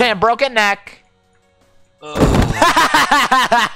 and broken neck. the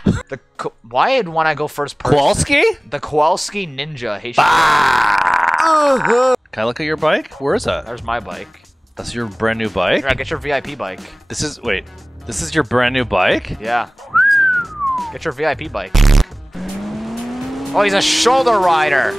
why did when I go first person? Kawalski? The Kawalski Ninja. Hey, uh-huh. Can I look at your bike? Where is that? there's my bike. That's your brand new bike? Here, get your VIP bike. This is wait. This is your brand new bike? Yeah. Get your VIP bike. Oh, he's a shoulder rider.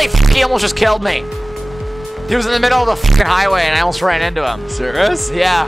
Holy f he almost just killed me. He was in the middle of the fucking highway and I almost ran into him. Serious? Yeah.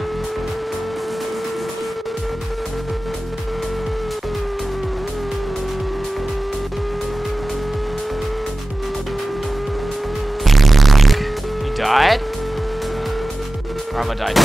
He died? Rama died.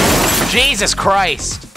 Jesus Christ!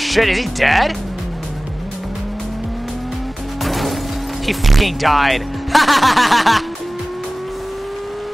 Shit, is he dead? He fucking died.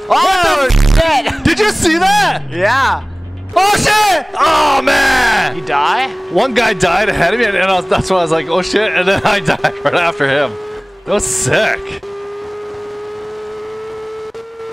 oh shit! Did you see that? Yeah. Oh shit! Oh man! He die? One guy died ahead of me, and I was, that's why I was like, oh shit, and then I died right after him. That was sick.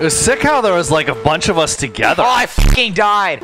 It was sick how there was like a bunch of us together. Oh, I fucking died.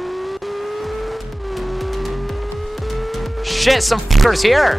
Shit, some fuckers here.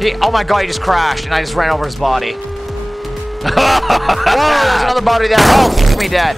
He, oh my god, he just crashed and I just ran over his body. oh, there's another body there. Oh, fuck me dead.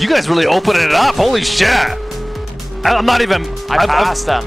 You guys really opening it up. Holy shit. I'm not even. I I've- I've- passed them.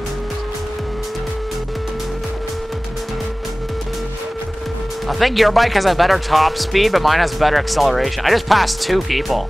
I think your bike has a better top speed, but mine has better acceleration. I just passed two people.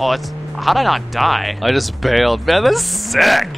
Oh, it's. How did I not die? I just bailed. Man, that's sick.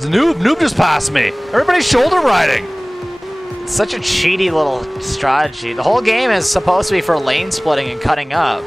The noob, noob just passed me. Everybody's shoulder riding. It's such a cheaty little strategy. The whole game is supposed to be for lane splitting and cutting up.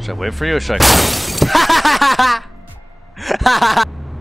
Should I wait for you or should I?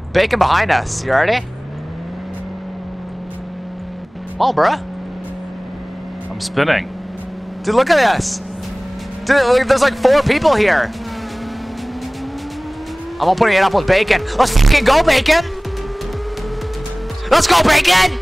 Bacon behind us. You ready? Come on, bruh. I'm spinning. Dude, look at this. Dude, there's like four people here. I'm gonna put it up with bacon. Let's fucking go, bacon! Let's go, bacon!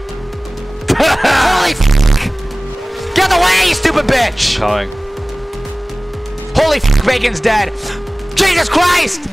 Holy Get out the way, you stupid bitch! Coming. Holy f bacon's dead! Jesus Christ!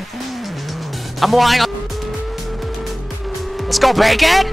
I'm lying on. Let's go, bacon!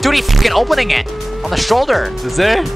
Dude, he fucking opening it on the shoulder. Is it?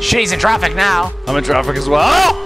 Shit, he's in traffic now. I'm in traffic as well.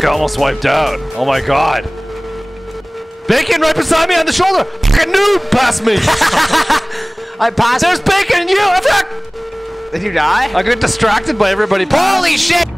Got almost wiped out. Oh my god. Bacon right beside me on the shoulder. Fucking noob past me. I passed. There's bacon and you. Attack. Did you die? I got distracted by everybody. past. Holy shit!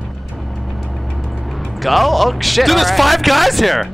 Go? Oh shit! Dude, there's alright. five guys here.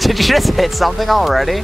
Did you just hit something already?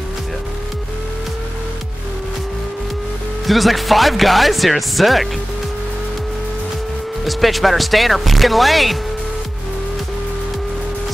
Dude, there's like five guys here. It's sick. This bitch better stay in her fucking lane.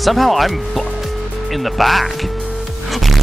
Somehow I'm in the back.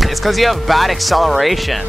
It's because you have bad acceleration.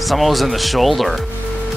Someone was in the shoulder.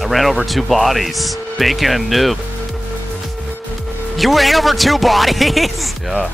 I ran over two bodies. Bacon and noob. You ran over two bodies. Yeah.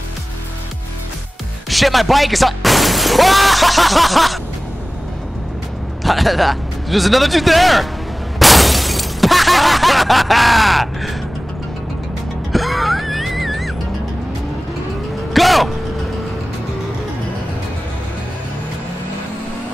Shit, my bike is on. There's another dude there.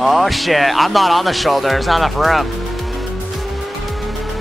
oh shit! I'm not on the shoulder. There's not enough room.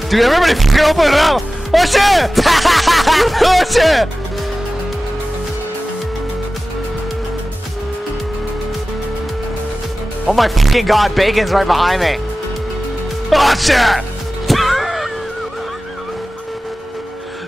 Dude, everybody fucking open it up! Oh shit! oh shit! Oh my fucking god! Bacon's right behind me. Oh shit!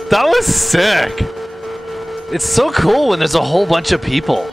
that was sick. It's so cool when there's a whole bunch of people.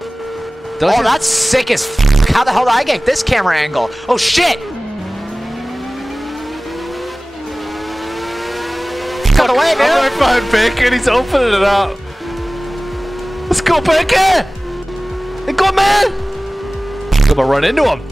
Don't Oh, you- that's sick as. How the hell did I get this camera angle? Oh shit! Out of the way, I'm man. right behind Bacon. He's opening it up. Let's go, Bacon! Hey, go, man! I'm gonna run into him.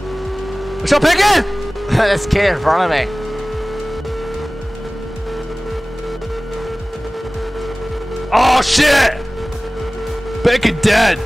Michelle Pickett! this kid in front of me. Oh shit! Bacon dead.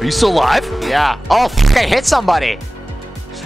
Are you still alive? Yeah. Oh, f I hit somebody.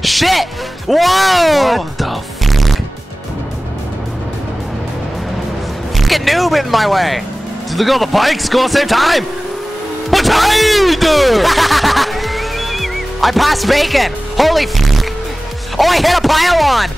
Shit! Whoa! What the f- Fucking noob in my way. Dude, look at all the bikes go at the same time! What I passed bacon. Holy f Oh, I hit a pylon.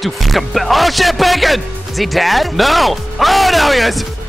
Dude, fucking Oh shit, bacon! Is he dead? No! Oh, now he is!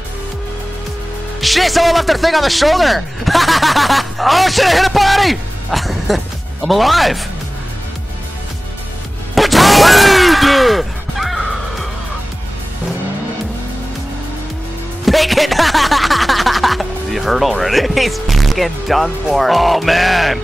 Shit, someone left their thing on the shoulder. Oh shit, I hit a body! I'm alive! What I Bacon. do? Is he hurt already? He's fucking done for. Oh man!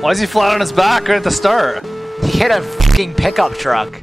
Why is he flat on his back right at the start? He hit a fucking pickup truck.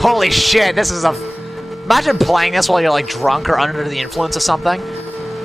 Holy shit, this is a... Imagine playing this while you're like drunk or under the influence of something.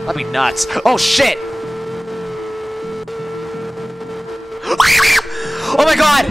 That'd be nuts. Oh shit! oh my god!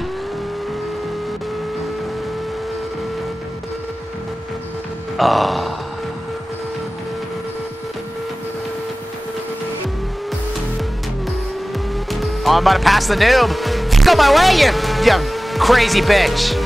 Oh, I'm about to pass the noob. Go my way, you, you crazy bitch.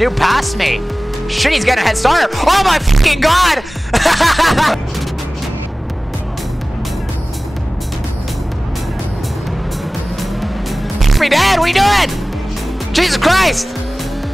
Noob past me. Shit, he's getting a head start. Oh my fucking god! me dead, are you doing? Jesus Christ!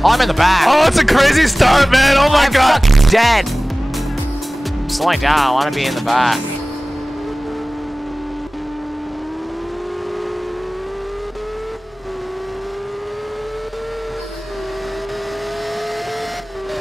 Oh, I'm in the back. Oh, it's a crazy start, man! Oh my I'm god! dead. I'm slowing down, I want to be in the back.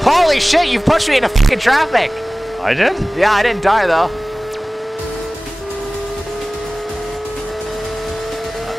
Holy shit, you pushed me into fucking traffic! I did? Yeah, I didn't die though.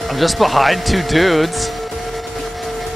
I'm just behind two dudes.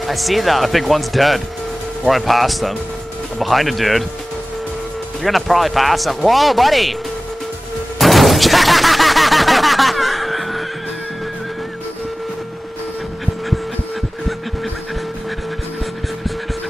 I see them. I think one's dead. Or I passed them. I'm behind a dude. You're gonna probably pass them. Whoa, buddy!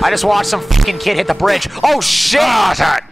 I just watched some fucking kid hit the bridge. Oh shit! Ah, shit!